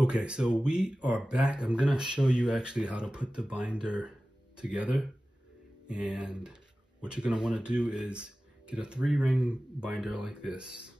Okay, so we are back. I'm gonna show you actually how to put the binder together. And what you're gonna wanna do is get a three ring binder like this.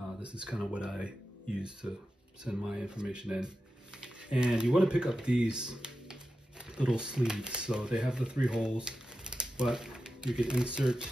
Uh, this is kind of what I use to send my information in. And you wanna pick up these little sleeves. So they have the three holes, but you can insert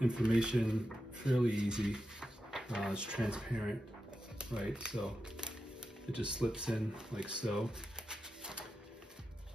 information fairly easy. Uh, it's transparent, right? So it just slips in like so.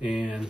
And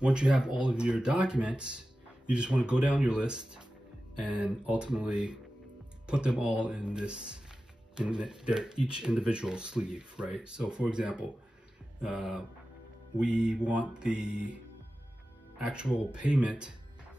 once you have all of your documents, you just want to go down your list and ultimately put them all in this, in the, their each individual sleeve, right? So for example, uh, we want the actual payment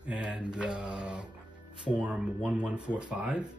and uh, form 1145,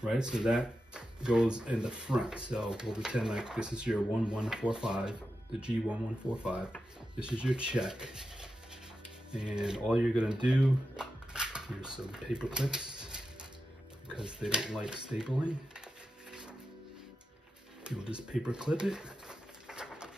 right? So that goes in the front. So we'll pretend like this is your 1145, the G1145. This is your check. And all you're gonna do, here's some paper clips because they don't like stapling. You'll just paper clip it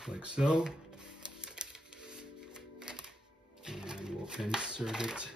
like so. And we'll insert it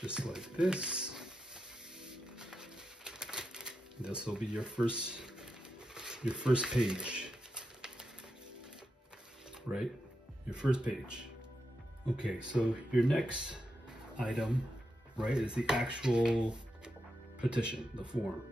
just like this. This will be your first your first page. Right? Your first page. Okay, so your next item, right, is the actual petition, the form.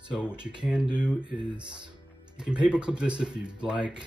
So what you can do is you can paperclip this if you'd like.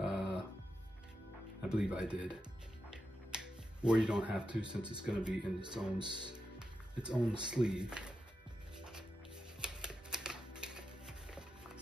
Uh, I believe I did. Or you don't have to since it's going to be in its own its own sleeve.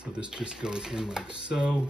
So this just goes in like so.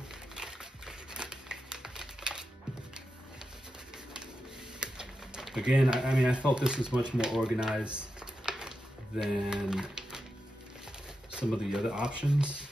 Again, I, I mean, I felt this was much more organized than some of the other options.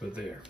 But there.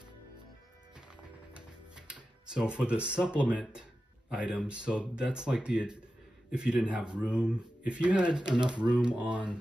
So for the supplement items, so that's like the, if you didn't have room, if you had enough room on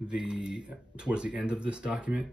the towards the end of this document,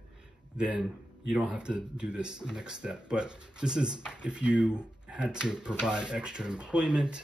then you don't have to do this next step. But this is if you had to provide extra employment,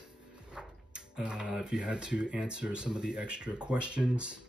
uh, if you had to answer some of the extra questions,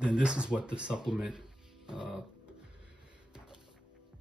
then this is what the supplement uh,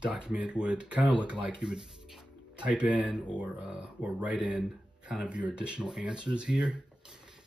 document would kind of look like. You would type in or, uh, or write in kind of your additional answers here.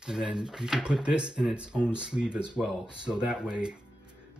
And then you can put this in its own sleeve as well. So that way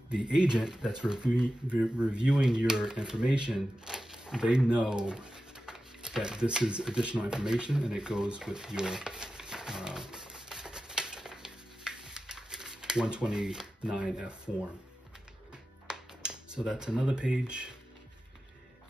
the agent that's re reviewing your information, they know that this is additional information and it goes with your uh, 129F form. So that's another page.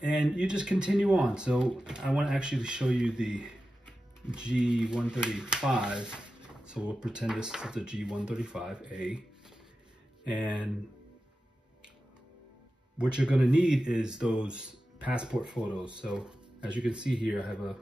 And you just continue on. So I want to actually show you the G135 so we'll pretend this is the G135A. And what you're gonna need is those passport photos. So as you can see here, I have a,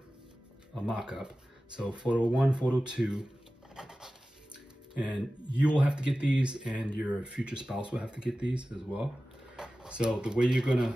a mock-up. So photo one, photo two, and you will have to get these and your future spouse will have to get these as well. So the way you're gonna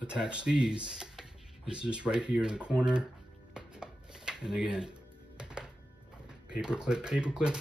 attach these is just right here in the corner. And again, paperclip, paperclip.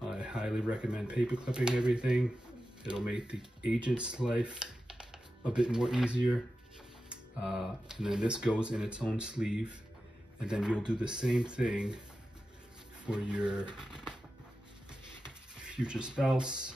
I highly recommend paper clipping everything. It'll make the agent's life a bit more easier. Uh, and then this goes in its own sleeve. And then you'll do the same thing for your future spouse.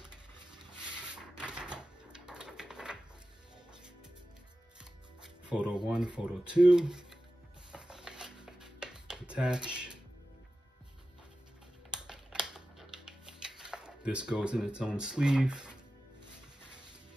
Photo one, photo two, attach. This goes in its own sleeve.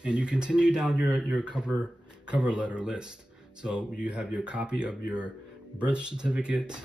And you continue down your, your cover, cover letter list. So you have your copy of your birth certificate.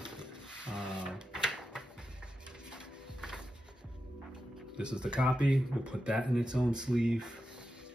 Uh, this is the copy. We'll put that in its own sleeve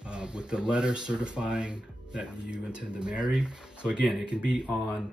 uh, with the letter certifying that you intend to marry. So again, it can be on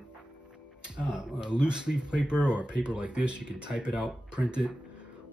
uh, a loose leaf paper or paper like this, you can type it out, print it,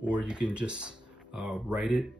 or you can just uh, write it,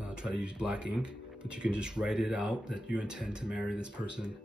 uh, try to use black ink, but you can just write it out that you intend to marry this person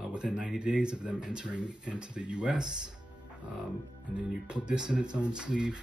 uh, within 90 days of them entering into the US. Um, and then you put this in its own sleeve.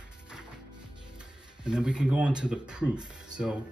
And then we can go on to the proof. So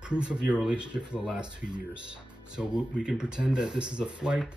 proof of your relationship for the last two years. So we can pretend that this is a flight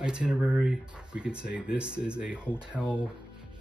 itinerary. We can say this is a hotel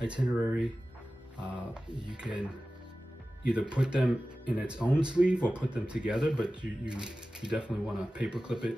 itinerary. Uh, you can either put them in its own sleeve or put them together, but you, you, you definitely want to paper clip it,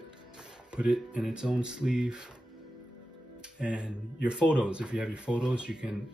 put it in its own sleeve. And your photos, if you have your photos, you can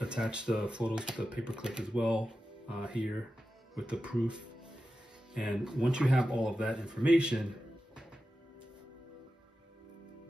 attach the photos with the paper clip as well uh, here with the proof. And once you have all of that information,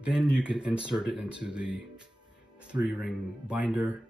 then you can insert it into the three ring binder.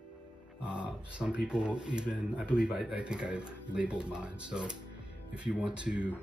Uh, some people even, I believe I, I think I've labeled mine. So if you want to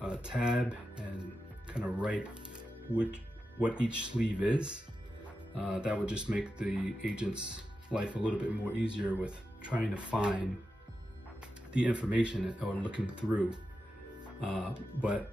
uh, tab and kind of write which, what each sleeve is, uh, that would just make the agent's life a little bit more easier with trying to find the information or looking through. Uh, but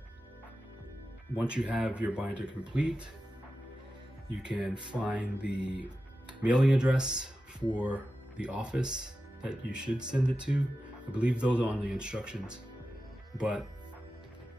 once you have your binder complete, you can find the mailing address for the office that you should send it to. I believe those are on the instructions, but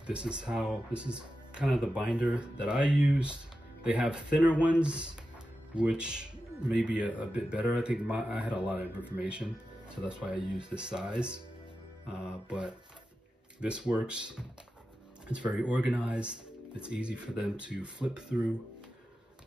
this is how, this is kind of the binder that I used. They have thinner ones, which may be a, a bit better. I think my, I had a lot of information, so that's why I used this size. Uh, but this works. It's very organized. It's easy for them to flip through.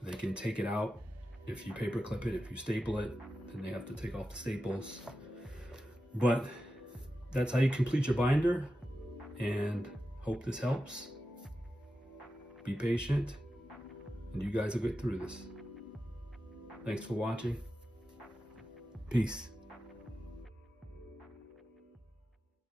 They can take it out if you paper clip it, if you staple it, then they have to take off the staples. But that's how you complete your binder and hope this helps. Be patient and you guys will get through this. Thanks for watching. Peace.